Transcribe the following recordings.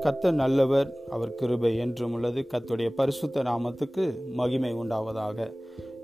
கர்த்தர் நல்லவர் அவர் கிருபை என்றும் உள்ளது. கத்துடைய பரிசுத்த நாமத்துக்கு மகிமை உண்டாவதாக.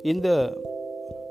இந்த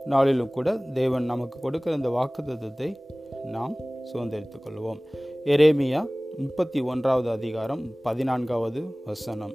நாளிலும் கூட தேவன் நமக்கு கொடுக்கிற இந்த வாக்குத்தத்தை நாம் சுதந்திரித்துக் கொள்வோம். எரேமியா முப்பத்தி ஒன்றாவது அதிகாரம் பதினான்காவது வசனம்.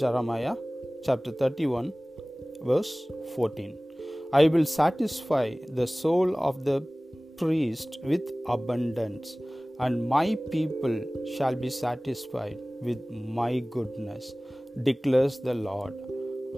Jeremiah chapter thirty one verse fourteen I will satisfy the soul of the priest with abundance, and my people shall be satisfied with my goodness, declares the Lord.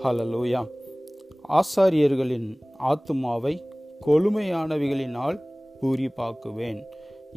Hallelujah. ஆசாரியர்களின் ஆத்துமாவை கொழுமையானவைகளினால் பூரிப்பாக்குவேன்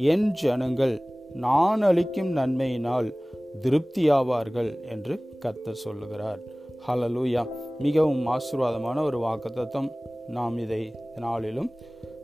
என் ஜனங்கள் நான் அளிக்கும் நன்மையினால் திருப்தியாவார்கள் என்று கர்த்தர் சொல்லுகிறார் ஹலலூயா மிகவும் ஆசீர்வாதமான ஒரு வாக்குத்தத்தம் நாம் இதை நாளிலும்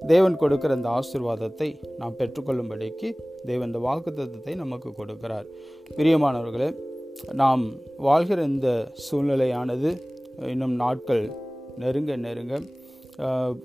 தேவன் கொடுக்கிற அந்த ஆசீர்வாதத்தை நாம் பெற்றுக்கொள்ளும்படிக்கு தேவன் இந்த வாக்குத்தத்தத்தை நமக்கு கொடுக்கிறார். பிரியமானவர்களே நாம் வாழ்கிற இந்த சூழ்நிலையானது இன்னும் நாட்கள் நெருங்க நெருங்க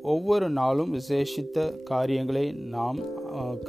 ஒவ்வொரு நாளும் விசேஷித்த காரியங்களை நாம்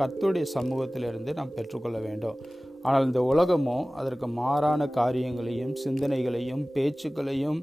கத்துடைய சமூகத்திலிருந்து நாம் பெற்றுக்கொள்ள வேண்டும். ஆனால் இந்த உலகமோ அதற்கு மாறான காரியங்களையும் சிந்தனைகளையும் பேச்சுக்களையும்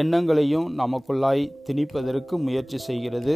எண்ணங்களையும் நமக்குள்ளாய் திணிப்பதற்கு முயற்சி செய்கிறது.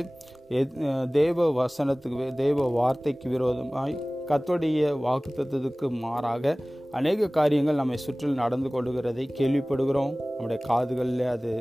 தேவ வசனத்துக்கு தேவ வார்த்தைக்கு விரோதமாய் கத்தோடைய வாக்குத்தத்துக்கு மாறாக அநேக காரியங்கள் நம்மை சுற்றில் நடந்து கொள்கிறதை கேள்விப்படுகிறோம். நம்முடைய காதுகளில் அது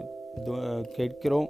கேட்கிறோம்.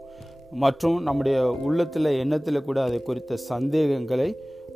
மற்றும் நம்முடைய உள்ளத்தில் எண்ணத்தில் கூட அதை குறித்த சந்தேகங்களை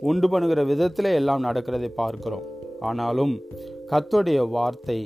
உண்டு பண்ணுகிற விதத்தில் எல்லாம் நடக்கிறதை பார்க்கிறோம். ஆனாலும் கத்தோடைய வார்த்தை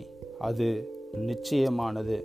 அது நிச்சயமானது.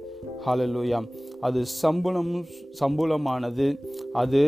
ஹலலூயாம் அது சம்பளம் சம்பளமானது அது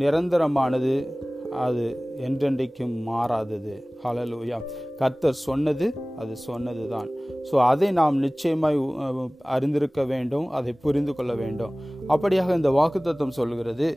நிரந்தரமானது அது என்றென்றைக்கும் மாறாதது. ஹலலூயா கர்த்தர் சொன்னது அது சொன்னது தான் ஸோ அதை நாம் நிச்சயமாய் அறிந்திருக்க வேண்டும் அதை புரிந்து கொள்ள வேண்டும். அப்படியாக இந்த வாக்குத்தத்தம் சொல்கிறது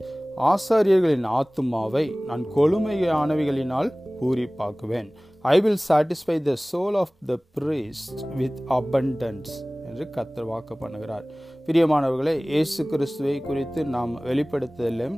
ஆசாரியர்களின் ஆத்துமாவை நான் கொழுமையானவைகளினால் பூரிப்பாக்குவேன். I will satisfy the soul of the priest with abundance என்று கத்தர் வாக்கு பண்ணுகிறார். பிரியமானவர்களே இயேசு கிறிஸ்துவை குறித்து நாம் வெளிப்படுத்துதலும்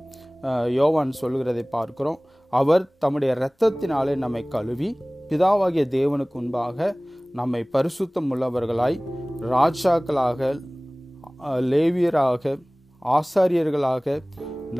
யோவான் சொல்கிறதை பார்க்கிறோம். அவர் தம்முடைய இரத்தத்தினாலே நம்மை கழுவி பிதாவாகிய தேவனுக்கு முன்பாக நம்மை பரிசுத்தம் உள்ளவர்களாய் ராஜாக்களாக லேவியராக ஆசாரியர்களாக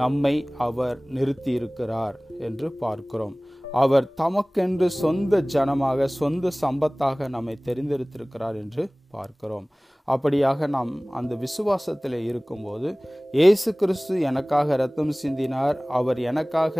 நம்மை அவர் நிறுத்தியிருக்கிறார் என்று பார்க்கிறோம். அவர் தமக்கென்று சொந்த ஜனமாக சொந்த சம்பத்தாக நம்மை தெரிந்தெடுத்திருக்கிறார் என்று பார்க்கிறோம். அப்படியாக நாம் அந்த விசுவாசத்தில் இருக்கும்போது இயேசு கிறிஸ்து எனக்காக ரத்தம் சிந்தினார். அவர் எனக்காக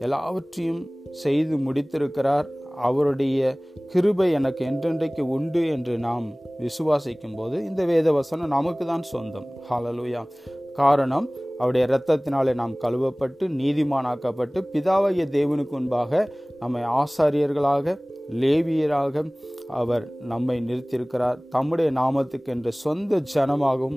எல்லாவற்றையும் செய்து முடித்திருக்கிறார். அவருடைய கிருபை எனக்கு என்றென்றைக்கு உண்டு என்று நாம் விசுவாசிக்கும் போது இந்த வேத வசனம் நமக்கு தான் சொந்தம். ஹாலலூயா காரணம் அவருடைய இரத்தத்தினாலே நாம் கழுவப்பட்டு நீதிமானாக்கப்பட்டு பிதாவாகிய தேவனுக்கு முன்பாக நம்மை ஆசாரியர்களாக லேவியராக அவர் நம்மை நிறுத்தியிருக்கிறார். தம்முடைய நாமத்துக்கு என்ற சொந்த ஜனமாகவும்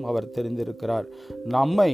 அவர் தெரிந்திருக்கிறார். நம்மை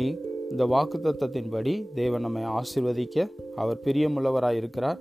இந்த வாக்குத்தத்தின்படி தேவன் நம்மை ஆசிர்வதிக்க அவர் பிரியமுள்ளவராக இருக்கிறார்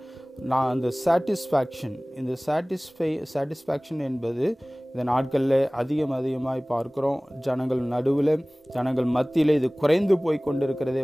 நான் அந்த சாட்டிஸ்ஃபேக்ஷன் இந்த சாட்டிஸ்ஃபை சாட்டிஸ்ஃபேக்ஷன் என்பது இந்த நாட்களில் அதிகம் அதிகமாக பார்க்குறோம். ஜனங்கள் நடுவில் ஜனங்கள் மத்தியில் இது குறைந்து போய் கொண்டிருக்கிறதை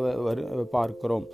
பார்க்கிறோம்.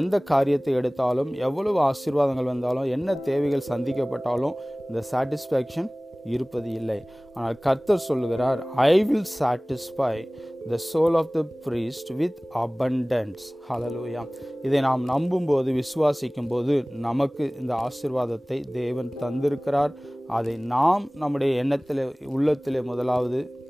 எந்த காரியத்தை எடுத்தாலும் எவ்வளவு ஆசீர்வாதங்கள் வந்தாலும் என்ன தேவைகள் சந்திக்கப்பட்டாலும் இந்த சாட்டிஸ்ஃபேக்ஷன் இருப்பது இல்லை. ஆனால் கர்த்தர் சொல்லுகிறார் I will satisfy the soul of the priest with abundance hallelujah இதை நாம் நம்பும்போது விசுவாசிக்கும் போது நமக்கு இந்த ஆசிர்வாதத்தை தேவன் தந்திருக்கிறார். அதை நாம் நம்முடைய எண்ணத்தில் உள்ளத்தில் முதலாவது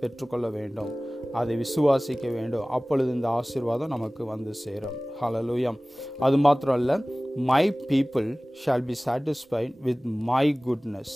பெற்றுக்கொள்ள வேண்டும். அதை விசுவாசிக்க வேண்டும். அப்பொழுது இந்த ஆசிர்வாதம் நமக்கு வந்து சேரும். ஹலலூயம் அது மாத்திரம் அல்ல my people shall be satisfied with my goodness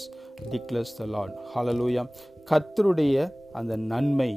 declares the Lord hallelujah கத்தருடைய அந்த நன்மை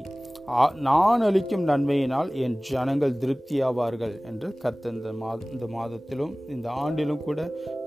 நான் அளிக்கும் நன்மையினால் என் ஜனங்கள் திருப்தியாவார்கள் என்று கத்த இந்த மா இந்த மாதத்திலும் இந்த ஆண்டிலும் கூட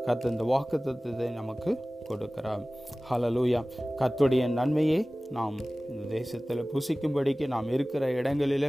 கத்த இந்த வாக்கு தத்துவத்தை நமக்கு கொடுக்கிறார். ஹலலூயா கத்துடைய நன்மையை நாம் இந்த தேசத்தில் புசிக்கும்படிக்கு நாம் இருக்கிற இடங்களில்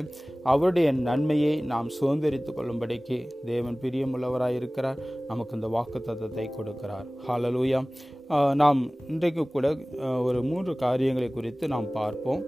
அவருடைய நன்மையை நாம் சுதந்திரித்து கொள்ளும்படிக்கு தேவன் பிரியமுள்ளவராக இருக்கிறார். நமக்கு இந்த வாக்கு தத்துவத்தை கொடுக்கிறார் ஹலலூயா நாம் இன்றைக்கு கூட ஒரு மூன்று காரியங்களை குறித்து நாம் பார்ப்போம்.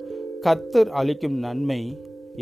கத்தர் அளிக்கும் நன்மை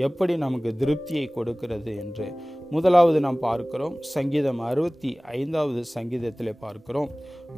எப்படி நமக்கு திருப்தியை கொடுக்கிறது என்று முதலாவது நாம் பார்க்கிறோம். சங்கீதம் அறுபத்தி ஐந்தாவது சங்கீதத்தில் பார்க்கிறோம்.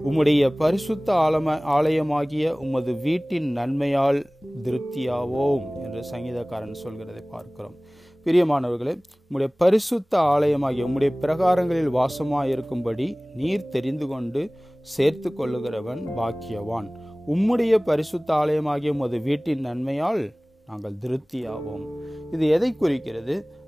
உம்முடைய பரிசுத்த ஆலம ஆலயமாகிய உமது வீட்டின் நன்மையால் திருப்தியாவோம் என்று சங்கீதக்காரன் சொல்கிறதை பார்க்கிறோம். பிரியமானவர்களே உம்முடைய பரிசுத்த ஆலயமாகிய உம்முடைய பிரகாரங்களில் வாசமாயிருக்கும்படி நீர் தெரிந்து கொண்டு சேர்த்து கொள்ளுகிறவன் பாக்கியவான். உம்முடைய பரிசுத்த ஆலயமாகிய உமது வீட்டின் நன்மையால் நாங்கள் திருப்தியாவோம். இது எதை குறிக்கிறது?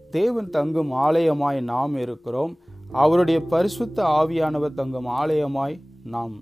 தேவன் தங்கும் ஆலயமாய் நாம் இருக்கிறோம். அவருடைய பரிசுத்த ஆவியானவர் தங்கும் ஆலயமாய் நாம்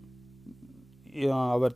அவர்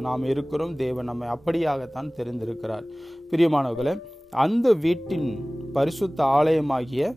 நாம் இருக்கிறோம். தேவன் நம்மை அப்படியாகத்தான் தெரிந்திருக்கிறார். பிரியமானவர்களே அந்த வீட்டின் பரிசுத்த ஆலயமாகிய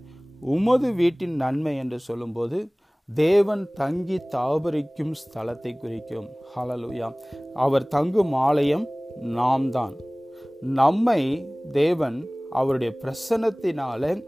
உமது வீட்டின் நன்மை என்று சொல்லும்போது தேவன் தங்கி தாபரிக்கும் ஸ்தலத்தை குறிக்கும். ஹலலுயா அவர் தங்கும் ஆலயம் நாம் தான் நம்மை தேவன் அவருடைய பிரசன்னத்தினால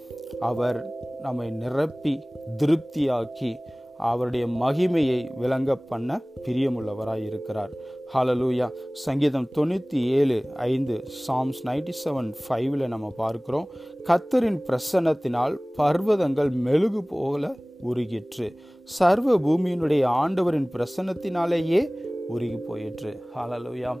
அவர் நம்மை நிரப்பி திருப்தியாக்கி அவருடைய மகிமையை விளங்க பண்ண பிரியமுள்ளவராய் இருக்கிறார். ஹாலலூயா சங்கீதம் தொண்ணூற்றி ஏழு ஐந்து சாம்ஸ் நைன்டி செவன் ஃபைவ்ல நம்ம பார்க்கிறோம். கத்தரின் பிரசன்னத்தினால் பர்வதங்கள் மெழுகு போல உருகிற்று. சர்வ பூமியினுடைய ஆண்டவரின் பிரசன்னத்தினாலேயே உருகி போயிற்று. ஹாலலூயா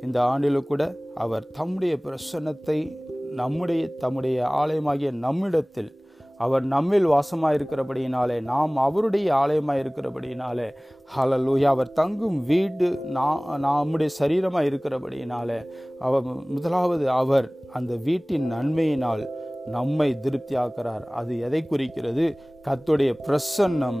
இந்த ஆண்டில் கூட அவர் தம்முடைய பிரசன்னத்தை நம்முடைய தம்முடைய ஆலயமாகிய நம்மிடத்தில் அவர் நம்மில் வாசமாயிருக்கிறபடியினாலே நாம் அவருடைய ஆலயமாக இருக்கிறபடியினாலே ஹலலூயா அவர் தங்கும் வீடு நான் நம்முடைய சரீரமாக இருக்கிறபடியினாலே அவர் முதலாவது அவர் அந்த வீட்டின் நன்மையினால் நம்மை திருப்தியாக்குறார். அது எதை குறிக்கிறது? கத்துடைய பிரசன்னம்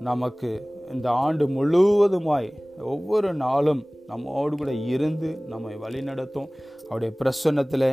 நமக்கு இந்த ஆண்டு முழுவதுமாய் ஒவ்வொரு நாளும் நம்மோடு கூட இருந்து நம்மை வழிநடத்தும். அவருடைய பிரசன்னத்தில்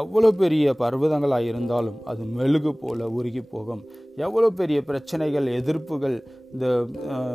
எவ்வளோ பெரிய பர்வதங்களாக இருந்தாலும் அது மெழுகு போல உருகி போகும். எவ்வளோ பெரிய பிரச்சனைகள் எதிர்ப்புகள் இந்த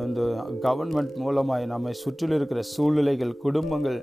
இந்த கவர்மெண்ட் மூலமாய் நம்மை சுற்றில் இருக்கிற சூழ்நிலைகள் குடும்பங்கள்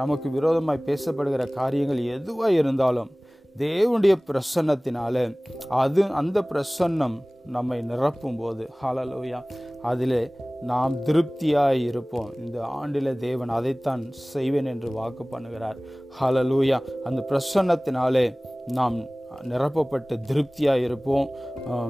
நமக்கு விரோதமாய் பேசப்படுகிற காரியங்கள் எதுவாக இருந்தாலும் தேவனுடைய பிரசன்னத்தினால அது அந்த பிரசன்னம் நம்மை நிரப்பும் போது ஹாலலோயா அதில் நாம் திருப்தியாக இருப்போம். இந்த ஆண்டில் தேவன் அதைத்தான் செய்வேன் என்று வாக்கு பண்ணுகிறார். ஹாலலூயா அந்த பிரசன்னத்தினாலே நாம் நிரப்பப்பட்டு திருப்தியாக இருப்போம்.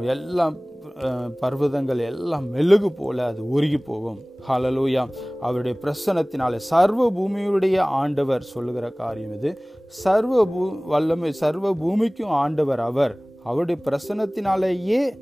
எல்லாம் பர்வதங்கள் எல்லாம் மெழுகு போல அது உருகி போகும். ஹலலூயா அவருடைய பிரசனத்தினாலே சர்வ பூமியுடைய ஆண்டவர் சொல்லுகிற காரியம் இது. சர்வ பூ வல்லமை சர்வ பூமிக்கும் ஆண்டவர் அவர். அவருடைய பிரசனத்தினாலேயே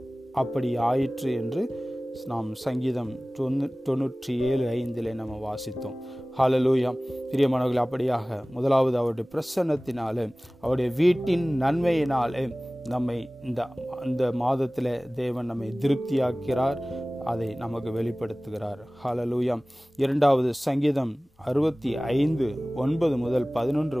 அப்படி ஆயிற்று என்று நாம் சங்கீதம் தொண்ணூ தொண்ணூற்றி ஏழு ஐந்திலே நம்ம வாசித்தோம். ஹலலூயா பிரியமானவர்கள் அப்படியாக முதலாவது அவருடைய பிரசன்னத்தினாலே அவருடைய வீட்டின் நன்மையினாலே நம்மை இந்த இந்த மாதத்தில் தேவன் நம்மை திருப்தியாக்கிறார் அதை நமக்கு வெளிப்படுத்துகிறார். ஹலலூயம் இரண்டாவது சங்கீதம் அறுபத்தி ஐந்து ஒன்பது முதல் பதினொன்று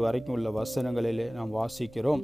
வரைக்கும் உள்ள வசனங்களிலே நாம் வாசிக்கிறோம்.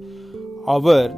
அவர்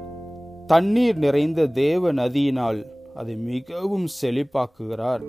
தண்ணீர் நிறைந்த தேவ நதியினால் அதை மிகவும் செழிப்பாக்குகிறார்.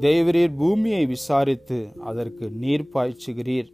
தேவரீர் பூமியை விசாரித்து அதற்கு நீர் பாய்ச்சுகிறீர்.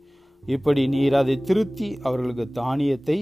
இப்படி நீர் அதை திருத்தி அவர்களுக்கு தானியத்தை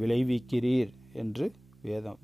விளைவிக்கிறீர் என்று வேதம்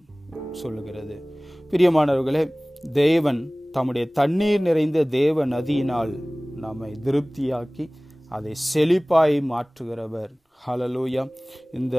சொல்லுகிறது. பிரியமானவர்களே தேவன் தம்முடைய தண்ணீர் நிறைந்த தேவ நதியினால் நம்மை திருப்தியாக்கி அதை செழிப்பாய் மாற்றுகிறவர். ஹலலூயா இந்த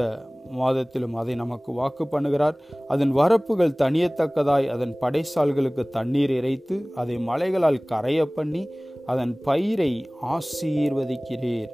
மாதத்திலும் அதை நமக்கு வாக்கு பண்ணுகிறார். அதன் வரப்புகள் தனியத்தக்கதாய் அதன் படைசால்களுக்கு தண்ணீர் இறைத்து அதை மலைகளால் கரைய பண்ணி அதன் பயிரை ஆசீர்வதிக்கிறீர்.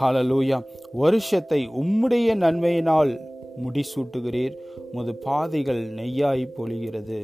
ஹலலூயா வருஷத்தை உம்முடைய நன்மையினால் முடிசூட்டுகிறீர். உமது பாதைகள் நெய்யாய் பொழிகிறது.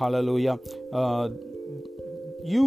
Hallelujah you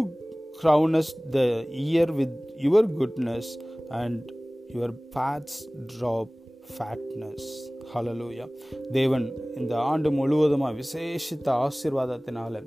crowns the year with your goodness and your paths drop fatness hallelujah தேவன் இந்த ஆண்டு முழுவதுமாக விசேஷித்த ஆசீர்வாதத்தினால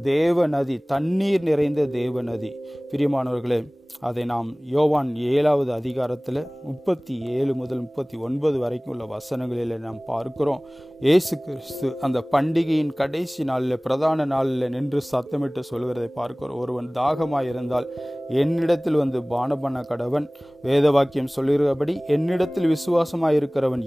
தேவ நதி தண்ணீர் நிறைந்த தேவ நதி பிரியமானவர்களே அதை நாம் யோவான் ஏழாவது அதிகாரத்தில் முப்பத்தி ஏழு முதல் முப்பத்தி ஒன்பது வரைக்கும் உள்ள வசனங்களில் நாம் பார்க்கிறோம். ஏசு கிறிஸ்து அந்த பண்டிகையின் கடைசி நாளில் பிரதான நாளில் நின்று சத்தமிட்டு சொல்கிறதை பார்க்கிறோம். ஒருவன் தாகமாக இருந்தால் என்னிடத்தில் வந்து பானபண்ண கடவன் வேத வாக்கியம் சொல்லுகிறபடி என்னிடத்தில் விசுவாசமாக இருக்கிறவன்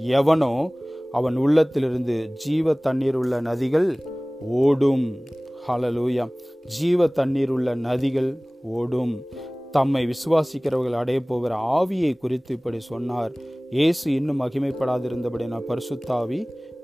எவனோ அவன் உள்ளத்திலிருந்து ஜீவ தண்ணீர் உள்ள நதிகள் ஓடும். ஹலலூயா ஜீவ தண்ணீர் உள்ள நதிகள் ஓடும். தம்மை விசுவாசிக்கிறவர்கள் அடைய போகிற ஆவியை குறித்து இப்படி சொன்னார். இயேசு இன்னும் மகிமைப்படாதிருந்தபடி நான் பரிசுத்தாவி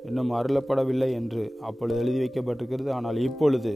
இன்னும் அருளப்படவில்லை என்று அப்பொழுது எழுதி வைக்கப்பட்டிருக்கிறது. ஆனால் இப்பொழுது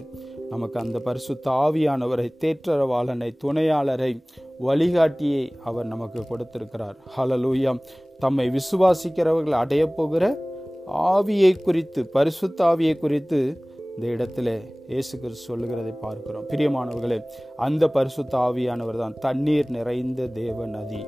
நமக்கு அந்த பரிசுத்த ஆவியானவரை தேற்றரவாளனை துணையாளரை வழிகாட்டியை அவர் நமக்கு கொடுத்திருக்கிறார். ஹலலூயம் தம்மை விசுவாசிக்கிறவர்கள் அடைய போகிற ஆவியை குறித்து பரிசுத்த ஆவியை குறித்து இந்த இடத்துல இயேசு கிறிஸ்து சொல்லுகிறதை பார்க்கிறோம். பிரியமானவர்களே அந்த பரிசுத்த ஆவியானவர் தான் தண்ணீர் நிறைந்த தேவ நதி.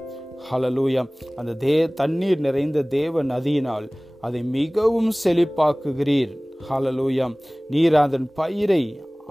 ஹலலூயம் அந்த தே தண்ணீர் நிறைந்த தேவ நதியினால் அதை மிகவும் செழிப்பாக்குகிறீர். ஹலலூயம் நீர் அதன் பயிரை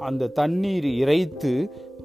அந்த தண்ணீர் இறைத்து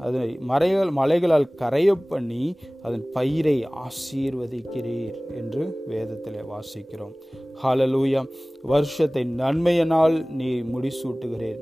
அதை மறைகள் மலைகளால் கரைய பண்ணி அதன் பயிரை ஆசீர்வதிக்கிறீர் என்று வேதத்தில் வாசிக்கிறோம். ஹாலலூயா வருஷத்தை நன்மையினால் நீ முடிசூட்டுகிறேன்.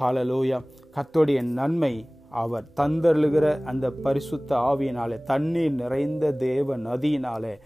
ஹாலலூயா கத்தோடைய நன்மை அவர் தந்தருளுகிற அந்த பரிசுத்த ஆவியினாலே தண்ணீர் நிறைந்த தேவ நதியினாலே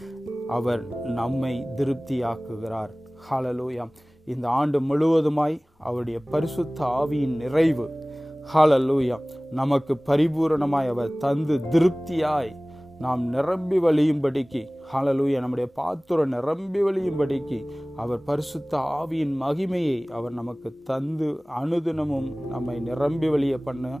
அவர் நம்மை திருப்தியாக்குகிறார். ஹாலலூயா இந்த ஆண்டு முழுவதுமாய் அவருடைய பரிசுத்த ஆவியின் நிறைவு. ஹாலலூயா நமக்கு பரிபூரணமாய் அவர் தந்து திருப்தியாய் நாம் நிரம்பி வழியும்படிக்கு ஹலலூய நம்முடைய பாத்திரம் நிரம்பி வழியும்படிக்கு அவர் பரிசுத்த ஆவியின் மகிமையை அவர் நமக்கு தந்து அனுதினமும் நம்மை நிரம்பி வழிய பண்ண.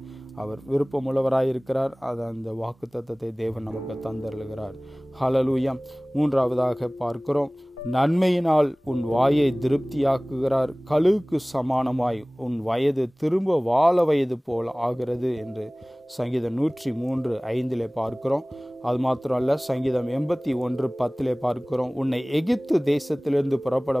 அவர் விருப்பமுள்ளவராய் இருக்கிறார் அது அந்த வாக்கு தத்தத்தை தேவன் நமக்கு தந்தருகிறார் ஹலலூயம் மூன்றாவதாக பார்க்கிறோம். நன்மையினால் உன் வாயை திருப்தியாக்குகிறார் கழுவுக்கு சமானமாய் உன் வயது திரும்ப வாழ வயது போல் ஆகிறது என்று சங்கீதம் நூற்றி மூன்று ஐந்திலே பார்க்கிறோம். அது மாத்திரம் அல்ல சங்கீதம் எண்பத்தி ஒன்று பத்திலே பார்க்கிறோம். உன்னை எகிப்து தேசத்திலிருந்து புறப்பட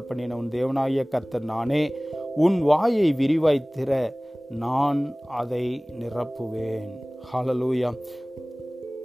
பண்ணின உன் தேவனாய கர்த்தர் நானே உன் வாயை விரிவாய் திற நான் அதை நிரப்புவேன். ஹலலூயா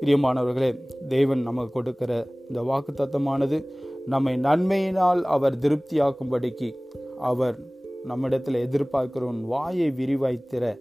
பிரியமானவர்களே தேவன் நமக்கு கொடுக்கிற இந்த வாக்கு தத்தமானது நம்மை நன்மையினால் அவர் திருப்தியாக்கும்படிக்கு அவர் நம்மிடத்தில் எதிர்பார்க்கிறவன் வாயை விரிவாய்த்திர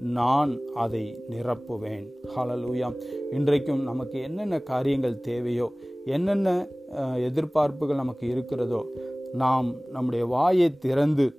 நான் அதை நிரப்புவேன். ஹலலூயா இன்றைக்கும் நமக்கு என்னென்ன காரியங்கள் தேவையோ என்னென்ன எதிர்பார்ப்புகள் நமக்கு இருக்கிறதோ நாம் நம்முடைய வாயை திறந்து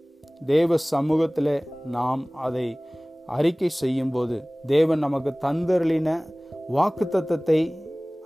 தேவ சமூகத்தில் நாம் அதை அறிக்கை செய்யும்போது தேவன் நமக்கு தந்தருளின வாக்கு தத்தத்தை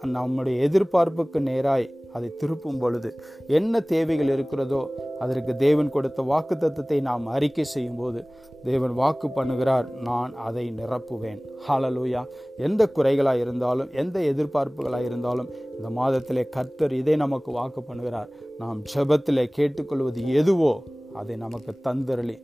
நம்முடைய எதிர்பார்ப்புக்கு நேராய் அதை திருப்பும் பொழுது என்ன தேவைகள் இருக்கிறதோ அதற்கு தேவன் கொடுத்த வாக்கு தத்துவத்தை நாம் அறிக்கை செய்யும் போது தேவன் வாக்கு பண்ணுகிறார் நான் அதை நிரப்புவேன். ஹாலலூயா எந்த குறைகளாக இருந்தாலும் எந்த எதிர்பார்ப்புகளாக இருந்தாலும் இந்த மாதத்திலே கர்த்தர் இதை நமக்கு வாக்கு பண்ணுகிறார். நாம் ஜபத்திலே கேட்டுக்கொள்வது எதுவோ அதை நமக்கு தந்தரளி.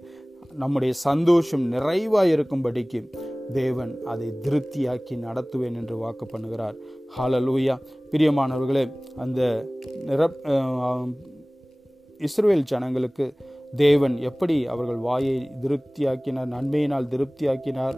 நம்முடைய சந்தோஷம் நிறைவாக இருக்கும்படிக்கு தேவன் அதை திருப்தியாக்கி நடத்துவேன் என்று வாக்கு பண்ணுகிறார். ஹாலலூயா பிரியமானவர்களே அந்த நிரப் இஸ்ரேல் ஜனங்களுக்கு தேவன் எப்படி அவர்கள் வாயை திருப்தியாக்கினார் நன்மையினால் திருப்தியாக்கினார்?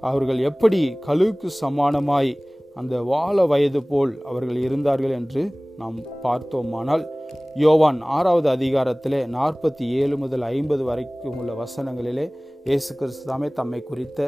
அவர்கள் எப்படி கழுவுக்கு சமானமாய் அந்த வாழ வயது போல் அவர்கள் இருந்தார்கள் என்று நாம் பார்த்தோமானால் யோவான் ஆறாவது அதிகாரத்திலே நாற்பத்தி ஏழு முதல் ஐம்பது வரைக்கும் உள்ள வசனங்களிலே இயேசு கிறிஸ்து தாமே தம்மை குறித்த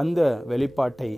அந்த வெளிப்பாட்டை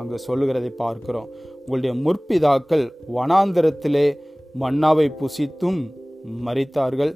அங்கு சொல்லுகிறதை பார்க்கிறோம். உங்களுடைய முற்பிதாக்கள் வனாந்திரத்திலே மன்னாவை புசித்தும் மறித்தார்கள்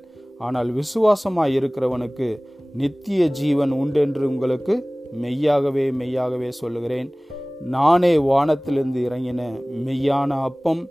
ஆனால் விசுவாசமாக இருக்கிறவனுக்கு நித்திய ஜீவன் உண்டென்று உங்களுக்கு மெய்யாகவே மெய்யாகவே சொல்லுகிறேன். நானே வானத்திலிருந்து இறங்கின மெய்யான அப்பம்.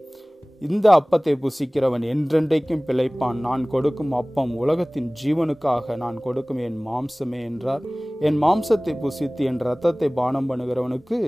இந்த அப்பத்தை புசிக்கிறவன் என்றென்றைக்கும் பிழைப்பான். நான் கொடுக்கும் அப்பம் உலகத்தின் ஜீவனுக்காக நான் கொடுக்கும் என் மாம்சமே என்றார். என் மாம்சத்தை புசித்து என் ரத்தத்தை பானம் பண்ணுகிறவனுக்கு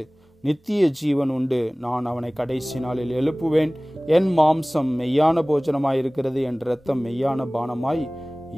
நித்திய ஜீவன் உண்டு. நான் அவனை கடைசி நாளில் எழுப்புவேன். என் மாம்சம் மெய்யான போஜனமாய் இருக்கிறது. என் ரத்தம் மெய்யான பானமாய்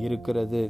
இருக்கிறது.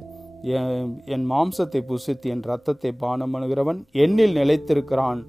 என் மாம்சத்தை புசித்து என் ரத்தத்தை பானம் பண்ணுகிறவன் என்னில் நிலைத்திருக்கிறான்.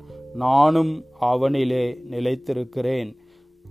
நானும் அவனிலே நிலைத்திருக்கிறேன்.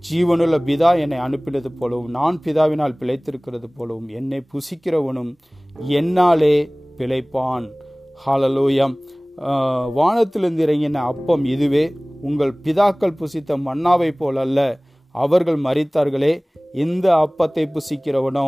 ஜீவனுள்ள பிதா என்னை அனுப்பினது போலவும் நான் பிதாவினால் பிழைத்திருக்கிறது போலவும் என்னை புசிக்கிறவனும் என்னாலே பிழைப்பான். ஹாலலோயம் வானத்திலிருந்து இறங்கின அப்பம் இதுவே. உங்கள் பிதாக்கள் புசித்த மன்னாவை போலல்ல அவர்கள் மறித்தார்களே இந்த அப்பத்தை புசிக்கிறவனோ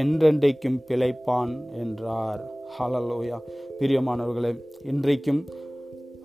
என்றென்றைக்கும் பிழைப்பான் என்றார். ஹலலோயா பிரியமானவர்களே இன்றைக்கும்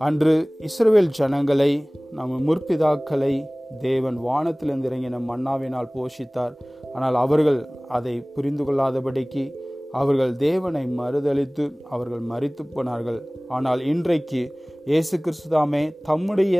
அன்று இஸ்ரேல் ஜனங்களை நம்ம முற்பிதாக்களை தேவன் வானத்திலிருந்து இறங்கின மன்னாவினால் போஷித்தார். ஆனால் அவர்கள் அதை புரிந்து கொள்ளாதபடிக்கு அவர்கள் தேவனை மறுதளித்து அவர்கள் மறித்து போனார்கள். ஆனால் இன்றைக்கு இயேசு கிறிஸ்துதாமே தம்முடைய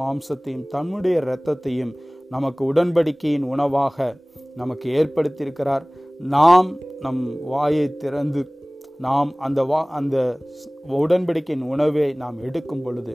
மாம்சத்தையும் தம்முடைய இரத்தத்தையும் நமக்கு உடன்படிக்கையின் உணவாக நமக்கு ஏற்படுத்தியிருக்கிறார். நாம் நம் வாயை திறந்து நாம் அந்த வா அந்த உடன்படிக்கையின் உணவை நாம் எடுக்கும் பொழுது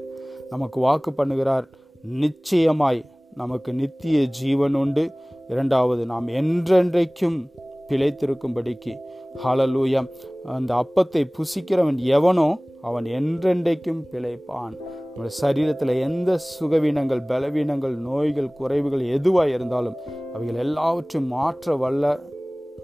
நமக்கு வாக்கு பண்ணுகிறார். நிச்சயமாய் நமக்கு நித்திய ஜீவன் உண்டு. இரண்டாவது நாம் என்றென்றைக்கும் பிழைத்திருக்கும்படிக்கு. ஹalleluya அந்த அப்பத்தை புசிக்கிறவன் எவனோ அவன் என்றென்றைக்கும் பிழைப்பான். நம்முடைய சரீரத்தில் எந்த சுகவீனங்கள் பலவீனங்கள் நோய்கள் குறைவுகள் எதுவாக இருந்தாலும் அவைகள் எல்லாவற்றையும் மாற்ற வல்ல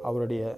அவருடைய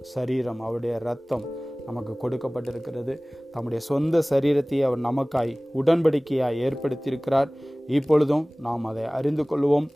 சரீரம் அவருடைய ரத்தம் நமக்கு கொடுக்கப்பட்டிருக்கிறது. தம்முடைய சொந்த சரீரத்தை அவர் நமக்காய் உடன்படிக்கையாய் ஏற்படுத்தியிருக்கிறார். இப்பொழுதும் நாம் அதை அறிந்து கொள்வோம்.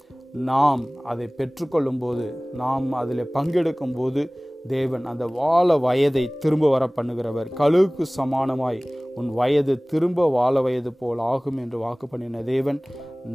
நாம் அதை பெற்றுக்கொள்ளும் போது நாம் அதில் பங்கெடுக்கும் போது தேவன் அந்த வாழ வயதை திரும்ப வர பண்ணுகிறவர் கழுவுக்கு சமானமாய் உன் வயது திரும்ப வாழ வயது போல் ஆகும் என்று வாக்கு பண்ணின தேவன்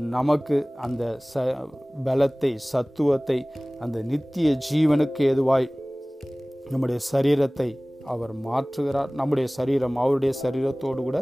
நமக்கு அந்த ச பலத்தை சத்துவத்தை அந்த நித்திய ஜீவனுக்கு ஏதுவாய் நம்முடைய சரீரத்தை அவர் மாற்றுகிறார். நம்முடைய சரீரம் அவருடைய சரீரத்தோடு கூட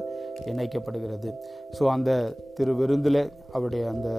இணைக்கப்படுகிறது. ஸோ அந்த திரு விருந்தில் அவருடைய அந்த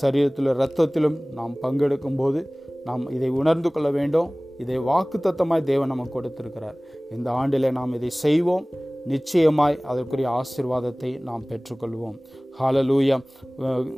சரீரத்தில் இரத்தத்திலும் நாம் பங்கெடுக்கும் போது நாம் இதை உணர்ந்து கொள்ள வேண்டும். இதை வாக்குத்தத்தமாய் தேவன் நமக்கு கொடுத்திருக்கிறார். இந்த ஆண்டில் நாம் இதை செய்வோம். நிச்சயமாய் அதற்குரிய ஆசிர்வாதத்தை நாம் பெற்றுக்கொள்வோம். ஹாலலூயா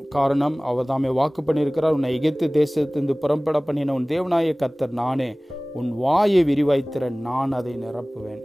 காரணம் அவர் தாமே வாக்கு பண்ணியிருக்கிறார். உன்னை எகிப்து தேசத்திலிருந்து புறம்பட பண்ணின உன் தேவநாய கத்தர் நானே. உன் வாயை விரிவாய்த்திற நான் அதை நிரப்புவேன்.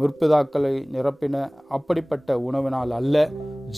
முற்பிதாக்களை நிரப்பின அப்படிப்பட்ட உணவினால் அல்ல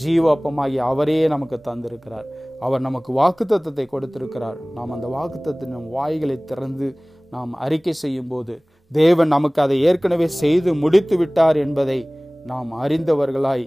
ஜீவாப்பமாகி அவரே நமக்கு தந்திருக்கிறார். அவர் நமக்கு வாக்குத்தத்தத்தை கொடுத்திருக்கிறார். நாம் அந்த வாக்குத்தத்தின் வாய்களை திறந்து நாம் அறிக்கை செய்யும் போது தேவன் நமக்கு அதை ஏற்கனவே செய்து முடித்து விட்டார் என்பதை நாம் அறிந்தவர்களாய்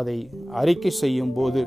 அதை அறிக்கை செய்யும் போது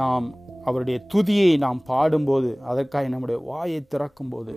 நாம் அவருடைய துதியை நாம் பாடும்போது அதற்காக நம்முடைய வாயை திறக்கும் போது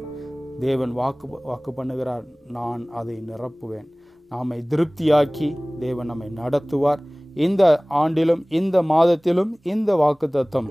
தேவன் வாக்கு வாக்கு பண்ணுகிறார் நான் அதை நிரப்புவேன். நாமை திருப்தியாக்கி தேவன் நம்மை நடத்துவார். இந்த ஆண்டிலும் இந்த மாதத்திலும் இந்த வாக்கு தத்தம்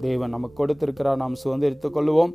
தேவன் நமக்கு கொடுத்திருக்கிறார். நாம் சுதந்திரித்துக் கொள்வோம்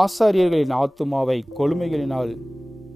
ஆசாரியர்களின் ஆத்துமாவை கொழுமைகளினால்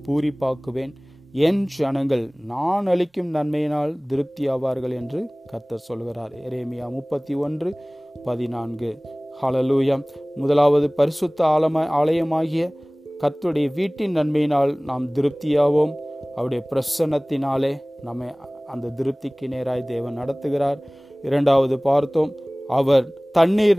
பூரிப்பாக்குவேன். என் ஜனங்கள் நான் அளிக்கும் நன்மையினால் திருப்தி ஆவார்கள் என்று கர்த்தர் சொல்கிறார். எரேமியா முப்பத்தி ஒன்று பதினான்கு. ஹலலூயம் முதலாவது பரிசுத்த ஆலம ஆலயமாகிய கத்துடைய வீட்டின் நன்மையினால் நாம் திருப்தியாவோம். அவருடைய பிரசன்னத்தினாலே நம்மை அந்த திருப்திக்கு நேராய் தேவன் நடத்துகிறார். இரண்டாவது பார்த்தோம் அவர் தண்ணீர்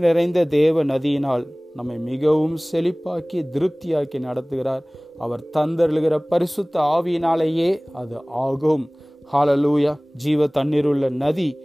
நிறைந்த தேவ நதியினால் நம்மை மிகவும் செழிப்பாக்கி திருப்தியாக்கி நடத்துகிறார். அவர் தந்தருகிற பரிசுத்த ஆவியினாலேயே அது ஆகும். ஹாலலூயா ஜீவ தண்ணீர் உள்ள நதி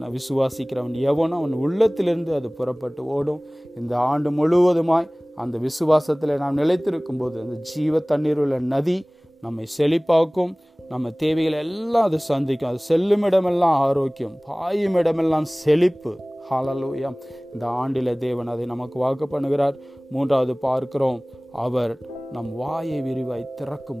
விசுவாசிக்கிறவன் எவனோ அவன் உள்ளத்திலிருந்து அது புறப்பட்டு ஓடும். இந்த ஆண்டு முழுவதுமாய் அந்த விசுவாசத்தில் நாம் நிலைத்திருக்கும் போது அந்த ஜீவ தண்ணீர் உள்ள நதி நம்மை செழிப்பாக்கும். நம்ம தேவைகளை எல்லாம் அது சந்திக்கும். அது செல்லும் இடமெல்லாம் ஆரோக்கியம் பாயும் இடமெல்லாம் செழிப்பு. ஹாலலூயா இந்த ஆண்டில தேவன் அதை நமக்கு வாக்கு பண்ணுகிறார். மூன்றாவது பார்க்கிறோம். அவர் நம் வாயை விரிவாய் திறக்கும்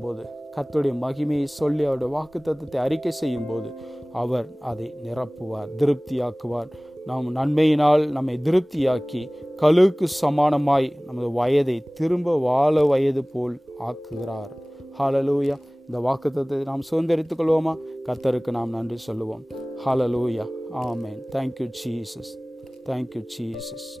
போது கத்துடைய மகிமையை சொல்லி அவருடைய வாக்கு தத்துவத்தை அறிக்கை செய்யும் போது அவர் அதை நிரப்புவார் திருப்தியாக்குவார். நாம் நன்மையினால் நம்மை திருப்தியாக்கி கழுவுக்கு சமானமாய் நமது வயதை திரும்ப வாழ வயது போல் ஆக்குகிறார். ஹாலலூயா இந்த வாக்குத்தத்தை நாம் சுதந்திரித்துக் கொள்வோமா? கத்தருக்கு நாம் நன்றி சொல்லுவோம். ஹாலலூயா Amen. Thank you, Jesus. Thank you, Jesus.